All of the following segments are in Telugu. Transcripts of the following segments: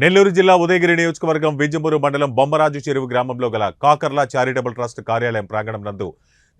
నెల్లూరు జిల్లా ఉదయగిరి నియోజకవర్గం విజయమూరు మండలం బొమ్మరాజు చెరువు గ్రామంలో గల కాకర్ల చారిటబుల్ ట్రస్ట్ కార్యాలయం ప్రాంగణం నందు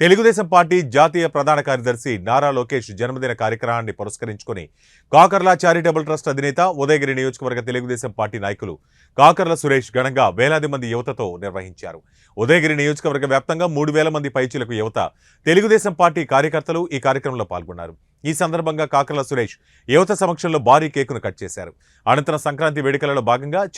తెలుగుదేశం పార్టీ జాతీయ ప్రధాన కార్యదర్శి నారా లోకేష్ జన్మదిన కార్యక్రమాన్ని పురస్కరించుకుని కాకర్ల చారిటబుల్ ట్రస్ట్ అధినేత ఉదయగిరి నియోజకవర్గ తెలుగుదేశం పార్టీ నాయకులు కాకర్ల సురేష్ ఘనంగా వేలాది మంది యువతతో నిర్వహించారు. ఉదయగిరి నియోజకవర్గ వ్యాప్తంగా మూడు వేల మంది పైచీలకు యువత తెలుగుదేశం పార్టీ కార్యకర్తలు ఈ కార్యక్రమంలో పాల్గొన్నారు. ఈ సందర్భంగా కాకర్ల సురేష్ యువత సమక్షంలో భారీ కేకును కట్ చేశారు. అనంతరం సంక్రాంతి వేడుకలలో భాగంగా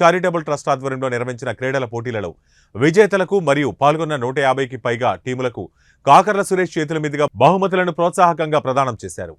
చారిటబుల్ ట్రస్ట్ ఆధ్వర్యంలో నిర్వహించిన క్రీడల పోటీలలో విజేతలకు మరియు పాల్గొన్న నూట యాభైకి పైగా టీములకు కాకర్ల సురేష్ చేతుల మీదుగా బహుమతులను ప్రోత్సాహకంగా ప్రదానం చేశారు.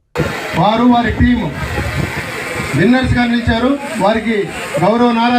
వారు వారి టీము విన్నర్స్గా నిలిచారు. వారికి గౌరవ నారా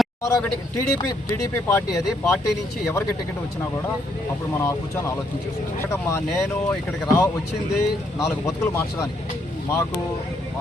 టీడీపీ టీడీపీ పార్టీ అది. పార్టీ నుంచి ఎవరికి టికెట్ వచ్చినా కూడా అప్పుడు మనం కూర్చొని ఆలోచించేస్తాం నేను ఇక్కడికి రా వచ్చింది నాలుగు బతుకులు మార్చడానికి. మాకు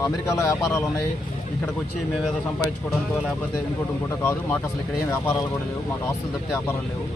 అమెరికాలో వ్యాపారాలు ఉన్నాయి. ఇక్కడికి వచ్చి మేము ఏదో సంపాదించుకోవడానికో లేకపోతే ఇంకోటి ఇంకోటో కాదు. మాకు అసలు ఇక్కడ ఏం వ్యాపారాలు కూడా లేవు. మాకు ఆస్తులు తప్పితే వ్యాపారాలు లేవు.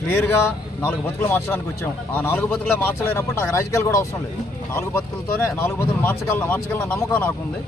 క్లియర్గా నాలుగు బతుకులు మార్చడానికి వచ్చాం ఆ నాలుగు బతుకులే మార్చలేనప్పుడు నాకు రాజకీయాలు కూడా అవసరం లేదు. నాలుగు బతుకులతోనే నాలుగు బతుకులు మార్చగల మార్చగలన నమ్మకం నాకు ఉంది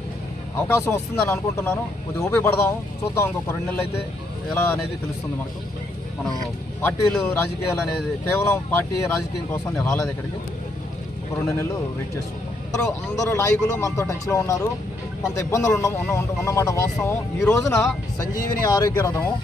అవకాశం వస్తుందని అనుకుంటున్నాను. కొద్దిగా ఓపిక పడదాం. చూద్దాం ఇంకొక రెండు నెలలు అయితే ఎలా అనేది తెలుస్తుంది మనకు. మనం పార్టీలు రాజకీయాలు అనేది కేవలం పార్టీ రాజకీయం కోసం నేను రాలేదు ఇక్కడికి. ఒక రెండు నెలలు వెయిట్ చేస్తున్నాం. అందరూ అందరూ నాయకులు మనతో టచ్లో ఉన్నారు. కొంత ఇబ్బందులు ఉన్న ఉన్న- ఉన్నమాట వాస్తవం. ఈ రోజున సంజీవిని ఆరోగ్య రథం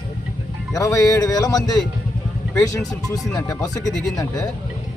ఇరవై ఏడు వేల మంది పేషెంట్స్ని చూసిందంటే బస్సుకి దిగిందంటే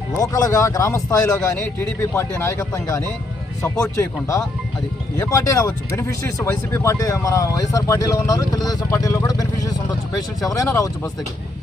లోకల్గా గ్రామ స్థాయిలో కానీ టీడీపీ పార్టీ నాయకత్వం కానీ సపోర్ట్ చేయకుండా అది ఏ పార్టీ అయినా అవ్వచ్చు. బెనిఫిషరీస్ వైసీపీ పార్టీ మన వైఎస్ఆర్ పార్టీలో ఉన్నారు తెలుగుదేశం పార్టీలో కూడా బెనిఫిషరీస్ ఉండొచ్చు. పేషెంట్స్ ఎవరైనా రావచ్చు బస్ దగ్గర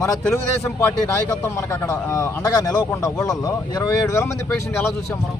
మన తెలుగుదేశం పార్టీ నాయకత్వం మనకు అక్కడ అండగా నిలవకుండా ఊళ్ళల్లో ఇరవై ఏడు వేల మంది పేషెంట్ ఎలా చూసాం మనం?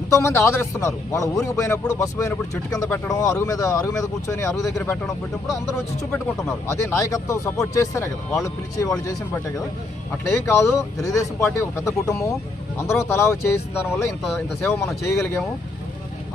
ఎంతోమంది ఆదరిస్తున్నారు. వాళ్ళ ఊరికి పోయినప్పుడు బస్సు పోయినప్పుడు చెట్టు కింద పెట్టడం అరుగు మీద అరుగు మీద కూర్చొని అరుగు దగ్గర పెట్టడం పెట్టినప్పుడు అందరూ వచ్చి చూపెట్టుకుంటున్నారు. అదే నాయకత్వం సపోర్ట్ చేస్తేనే కదా. వాళ్ళు పిలిచి వాళ్ళు చేసిన బట్టే కదా. అట్లా ఏం కాదు. తెలుగుదేశం పార్టీ ఒక పెద్ద కుటుంబం. అందరూ తలా చేసిన దానివల్ల ఇంత ఇంత సేవ మనం చేయగలిగాము.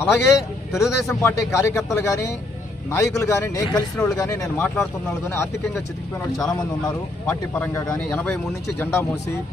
అలాగే తెలుగుదేశం పార్టీ కార్యకర్తలు కానీ నాయకులు కానీ నేను కలిసిన వాళ్ళు కానీ నేను మాట్లాడుతున్న వాళ్ళు కానీ ఆర్థికంగా చితికిపోయిన వాళ్ళు చాలామంది ఉన్నారు. పార్టీ పరంగా కానీ ఎనభై మూడు నుంచి జెండా మోసి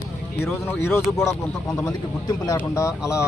ఈ రోజున ఈ రోజు కూడా కొంత కొంతమందికి గుర్తింపు లేకుండా అలా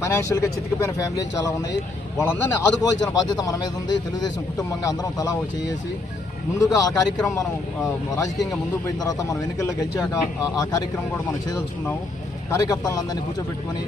ఫైనాన్షియల్గా చితికిపోయిన ఫ్యామిలీలు చాలా ఉన్నాయి. వాళ్ళందరినీ ఆదుకోవాల్సిన బాధ్యత మన మీద ఉంది. తెలుగుదేశం కుటుంబంగా అందరం తలా చేసి ముందుగా ఆ కార్యక్రమం మనం రాజకీయంగా ముందుకు పోయిన తర్వాత మనం ఎన్నికల్లో గెలిచాక ఆ- ఆ కార్యక్రమం కూడా మనం చేయదలుచుకున్నాము. కార్యకర్తలందరినీ కూర్చోబెట్టుకొని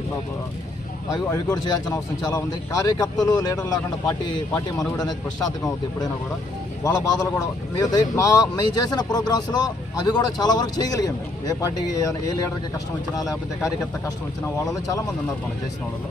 అవి అవి కూడా చేయాల్సిన అవసరం చాలా ఉంది. కార్యకర్తలు లీడర్ లేకుండా పార్టీ పార్టీ మనుగడ అనేది ప్రశ్నార్థకం అవుతుంది ఎప్పుడైనా కూడా. వాళ్ళ బాధలు కూడా మేము మా మేము చేసిన ప్రోగ్రామ్స్లో అవి కూడా చాలా వరకు చేయగలిగాం మేము. ఏ పార్టీకి ఏ- ఏ లీడర్కి కష్టం వచ్చినా లేకపోతే కార్యకర్త కష్టం వచ్చినా వాళ్ళలో చాలామంది ఉన్నారు మనం చేసిన వాళ్ళలో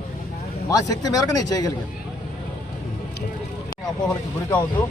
మా శక్తి మేరకు నేను చేయగలిగాను. అపోహలకి గురికావద్దు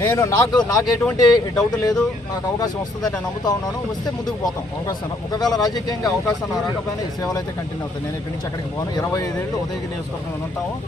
నేను నాకు నాకు ఎటువంటి డౌట్ లేదు. నాకు అవకాశం వస్తుందని నేను నమ్ముతా ఉన్నాను. వస్తే ముందుకు పోతాం. అవకాశం ఒకవేళ రాజకీయంగా అవకాశం రాకపోయినా ఈ సేవలు అయితే కంటిన్యూ అవుతాయి. నేను ఇక్కడి నుంచి అక్కడికి పోను. ఇరవై ఐదేళ్ళు ఉదయగిరి నియోజకవర్గంలో ఉంటాము.